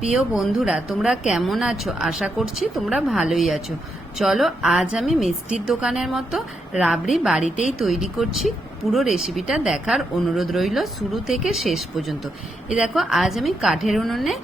প্রিয় বন্ধুরা, তোমরা কেমন আছো? আশা করছি তোমরা ভালোই আছো। চলো, আজ আমি মিষ্টির দোকানের মতো রাবড়ি বাড়িতেই তৈরি করছি। পুরো রেসিপিটা দেখার অনুরোধ রইল শুরু থেকে শেষ পর্যন্ত। এ দেখো, আজ আমি কাঠের উনুনে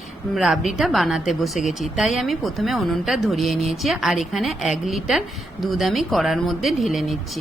রাবড়িটা বানাতে বসে গেছি। তাই আমি প্রথমে উনুনটা ধরিয়ে নিয়েছি আর এখানে এক লিটার দুধ আমি কড়ার মধ্যে ঢেলে নিচ্ছি।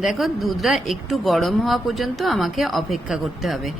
দেখো, দুধটা একটু গরম হওয়া পর্যন্ত আমাকে অপেক্ষা করতে হবে।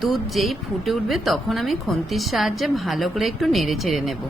দুধ যেই ফুটে উঠবে তখন আমি খন্তির সাহায্যে ভালো করে একটু নেড়ে চেড়ে নেব।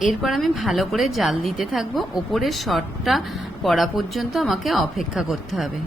এরপর আমি ভালো করে জাল দিতে থাকব। ওপরের শটটা পড়া পর্যন্ত আমাকে অপেক্ষা করতে হবে।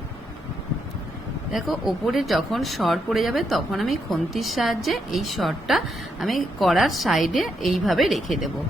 দেখো, ওপরে যখন সর পড়ে যাবে তখন আমি খন্তির সাহায্যে এই সরটা আমি কড়ার সাইডে এইভাবে রেখে দেবো।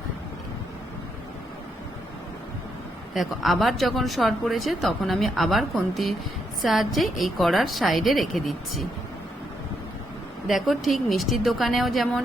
দেখো, আবার যখন সর পড়েছে, তখন আমি আবার খন্তির সাহায্যে এই কড়ার সাইডে রেখে দিচ্ছি। দেখো, ঠিক মিষ্টির দোকানেও যেমন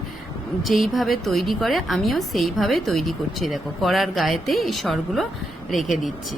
যেইভাবে তৈরি করে, আমিও সেইভাবে তৈরি করছি। দেখো, কড়ার গায়েতে এই সরগুলো রেখে দিচ্ছি।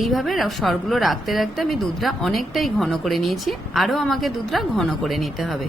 এইভাবে সরগুলো রাখতে রাখতে আমি দুধটা অনেকটাই ঘন করে নিয়েছি। আরও আমাকে দুধটা ঘন করে নিতে হবে।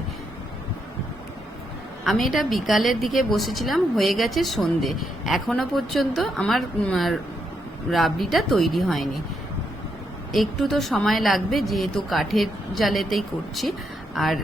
আমি এটা বিকালের দিকে বসেছিলাম, হয়ে গেছে সন্ধে। এখনও পর্যন্ত আমার রাবড়িটা তৈরি হয়নি। একটু তো সময় লাগবে, যেহেতু কাঠের জালেতেই করছি, আর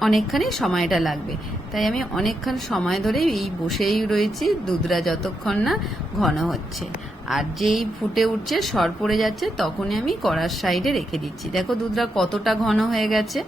অনেকখানি সময়টা লাগবে। তাই আমি অনেকক্ষণ সময় ধরে এই বসেই রয়েছি, দুধরা যতক্ষণ না ঘন হচ্ছে। আর যেই ফুটে উঠছে, সর পড়ে যাচ্ছে, তখনই আমি কড়ার সাইডে রেখে দিচ্ছি। দেখো দুধরা কতটা ঘন হয়ে গেছে।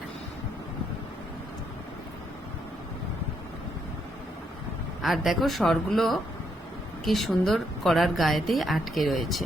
আর দেখো সরগুলো কি সুন্দর করার গায়েতেই আটকে রয়েছে।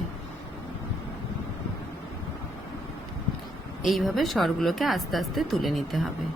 এইভাবে সরগুলোকে আস্তে আস্তে তুলে নিতে হবে।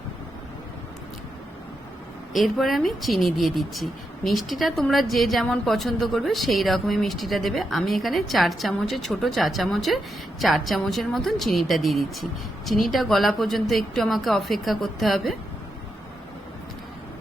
এরপরে আমি চিনি দিয়ে দিচ্ছি। মিষ্টিটা তোমরা যে যেমন পছন্দ করবে সেই রকমই মিষ্টিটা দেবে। আমি এখানে চার চামচের, ছোট চা চামচের, চার চামচের মতন চিনিটা দিয়ে দিচ্ছি। চিনিটা গলা পর্যন্ত একটু আমাকে অপেক্ষা করতে হবে।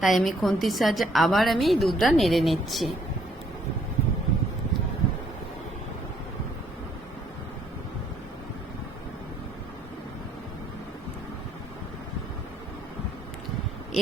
তাই আমি খন্তির সাহায্যে আবার আমি দুধটা নেড়ে নিচ্ছি।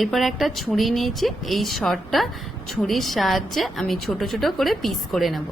এরপর একটা ছুরি নিয়েছি, এই শটটা ছুরির সাহায্যে আমি ছোট ছোট করে পিস করে নেব।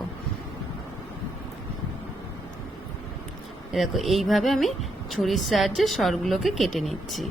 দেখো, এইভাবে আমি ছুরির সাহায্যে সরগুলোকে কেটে নিচ্ছি।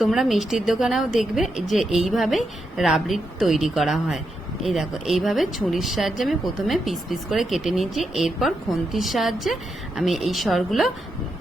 তোমরা মিষ্টির দোকানেও দেখবে যে এইভাবেই রাবড়ি তৈরি করা হয়। এই দেখো, এইভাবে ছুরির সাহায্যে আমি প্রথমে পিস পিস করে কেটে নিয়েছি, এরপর খন্তির সাহায্যে আমি এই সরগুলো,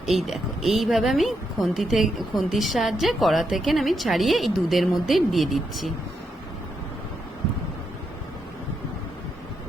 এই দেখো, এইভাবে আমি খন্তি থেকে খন্তির সাহায্যে কড়া থেকে আমি ছাড়িয়ে এই দুধের মধ্যে দিয়ে দিচ্ছি।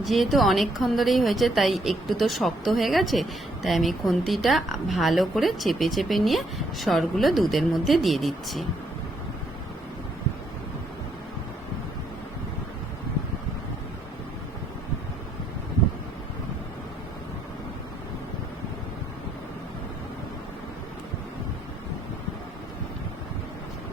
যেহেতু অনেকক্ষণ ধরেই হয়েছে, তাই একটু তো শক্ত হয়ে গেছে, তাই আমি খন্তিটা ভালো করে চেপে চেপে নিয়ে সরগুলো দুধের মধ্যে দিয়ে দিচ্ছি।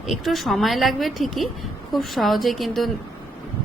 একটু সময় লাগবে ঠিকই, খুব সহজে কিন্তু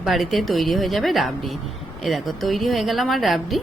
বাড়িতে তৈরি হয়ে যাবে রাবড়ি। এ দেখো, তৈরি হয়ে গেল আমার রাবড়ি।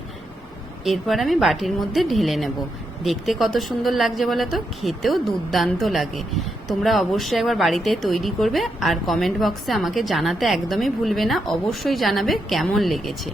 এরপর আমি বাটির মধ্যে ঢেলে নেব। দেখতে কত সুন্দর লাগছে বলে তো? খেতেও দুর্দান্ত লাগে। তোমরা অবশ্যই একবার বাড়িতে তৈরি করবে আর কমেন্ট বক্সে আমাকে জানাতে একদমই ভুলবে না, অবশ্যই জানাবে কেমন লেগেছে।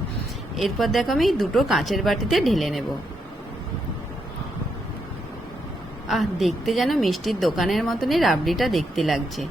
এরপর দেখো আমি দুটো কাঁচের বাটিতে ঢেলে নেব। আহ, দেখতে যেন মিষ্টির দোকানের মতনই রাবড়িটা দেখতে লাগছে।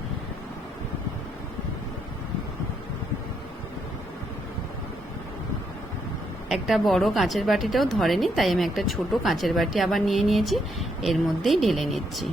একটা বড় কাঁচের বাটিটাও ধরেনি, তাই আমি একটা ছোট কাঁচের বাটি আবার নিয়ে নিয়েছি, এর মধ্যেই ঢেলে নিচ্ছি।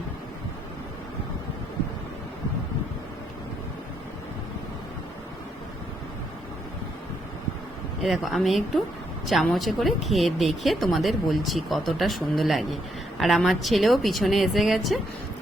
দেখো, আমি একটু চামচে করে খেয়ে দেখে তোমাদের বলছি কতটা সুন্দর লাগে। আর আমার ছেলেও পিছনে এসে গেছে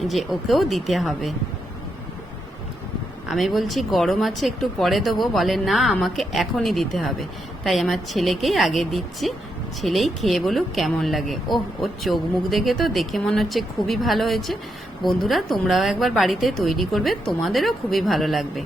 যে ওকেও দিতে হবে। আমি বলছি, গরম আছে, একটু পরে দেবো। বলে, না, আমাকে এখনই দিতে হবে। তাই আমার ছেলেকেই আগে দিচ্ছি। ছেলেই খেয়ে বলুক কেমন লাগে। ও ওর চোখ মুখ দেখে তো দেখে মনে হচ্ছে খুবই ভালো হয়েছে। বন্ধুরা, তোমরাও একবার বাড়িতে তৈরি করবে, তোমাদেরও খুবই ভালো লাগবে।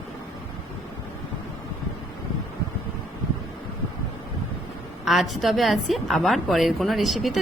আজ তবে আসি আবার পরের কোনো রেসিপিতে